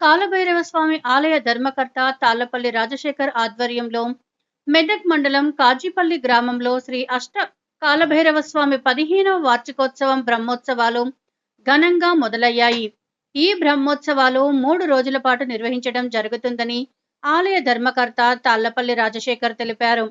కాలభైరవ స్వామి ఆలయ ధర్మకర్త తాళ్ళపల్లి రాజశేఖర్ ఆధ్వర్యంలో మెదక్ మండలం కాజీపల్లి గ్రామంలో శ్రీ అష్ట కాలభైరవ స్వామి పదిహేనవ వార్షికోత్సవం బ్రహ్మోత్సవాలు ఘనంగా మొదలయ్యాయి. ఈ బ్రహ్మోత్సవాలు మూడు రోజుల పాటు నిర్వహించడం జరుగుతుందని ఆలయ ధర్మకర్త తాళ్ళపల్లి రాజశేఖర్ తెలిపారు.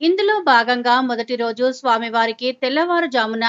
ఇందులో భాగంగా మొదటి రోజు స్వామివారికి తెల్లవారుజామున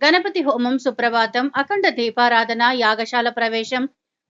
గణపతి హోమం సుప్రభాతం అఖండ దీపారాధన యాగశాల ప్రవేశం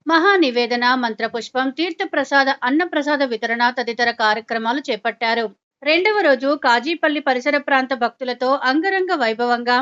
మహా నివేదన మంత్రపుష్పం తీర్థప్రసాద అన్నప్రసాద వితరణ తదితర కార్యక్రమాలు చేపట్టారు. రెండవ రోజు కాజీపల్లి పరిసర ప్రాంత భక్తులతో అంగరంగ వైభవంగా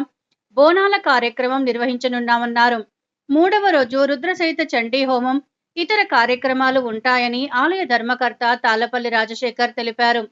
బోనాల కార్యక్రమం నిర్వహించనున్నామన్నారు. మూడవ రోజు రుద్రసహిత చండీ హోమం ఇతర కార్యక్రమాలు ఉంటాయని ఆలయ ధర్మకర్త తాళ్ళపల్లి రాజశేఖర్ తెలిపారు.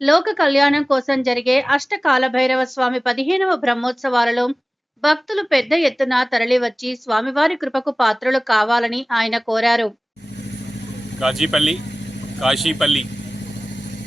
లోక కళ్యాణం కోసం జరిగే అష్టకాల భైరవ స్వామి పదిహేనవ బ్రహ్మోత్సవాలలో భక్తులు పెద్ద ఎత్తున తరలివచ్చి స్వామివారి కృపకు పాత్రలు కావాలని ఆయన కోరారు. కాజీపల్లి కాశీపల్లి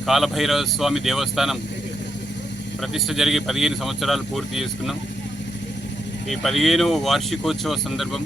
కాలభైరవ స్వామి దేవస్థానం ప్రతిష్ట జరిగి పదిహేను సంవత్సరాలు పూర్తి చేసుకున్నాం. ఈ పదిహేనవ వార్షికోత్సవ సందర్భం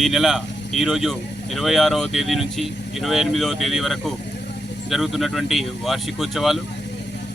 ఈ నెల ఈరోజు ఇరవై ఆరవ తేదీ నుంచి ఇరవై ఎనిమిదవ తేదీ వరకు జరుగుతున్నటువంటి వార్షికోత్సవాలు.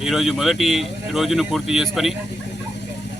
ఈరోజు మొదటి రోజును పూర్తి చేసుకొని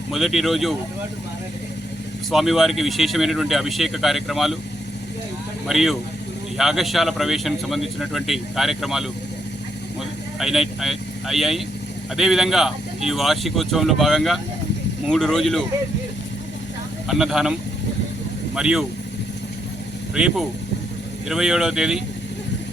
మొదటి రోజు స్వామివారికి విశేషమైనటువంటి అభిషేక కార్యక్రమాలు మరియు యాగశాల ప్రవేశానికి సంబంధించినటువంటి కార్యక్రమాలు అయినాయి అయ్యాయి. అదేవిధంగా ఈ వార్షికోత్సవంలో భాగంగా మూడు రోజులు అన్నదానం మరియు రేపు ఇరవై ఏడవ తేదీ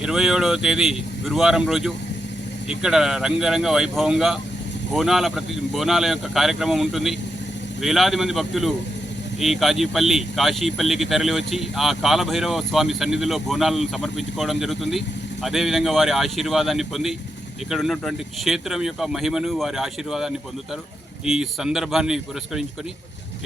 ఇరవై ఏడవ తేదీ గురువారం రోజు ఇక్కడ రంగరంగ వైభవంగా బోనాల ప్రతి బోనాల యొక్క కార్యక్రమం ఉంటుంది. వేలాది మంది భక్తులు ఈ కాజీపల్లి కాశీపల్లికి తరలివచ్చి ఆ కాలభైరవ స్వామి సన్నిధిలో బోనాలను సమర్పించుకోవడం జరుగుతుంది. అదేవిధంగా వారి ఆశీర్వాదాన్ని పొంది ఇక్కడ ఉన్నటువంటి క్షేత్రం యొక్క మహిమను వారి ఆశీర్వాదాన్ని పొందుతారు. ఈ సందర్భాన్ని పురస్కరించుకొని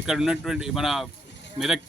ఇక్కడ ఉన్నటువంటి మన మెదక్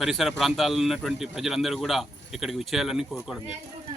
పరిసర ప్రాంతాల్లో ఉన్నటువంటి ప్రజలందరూ కూడా ఇక్కడికి విచ్చేయాలని కోరుకోవడం జరుగుతుంది.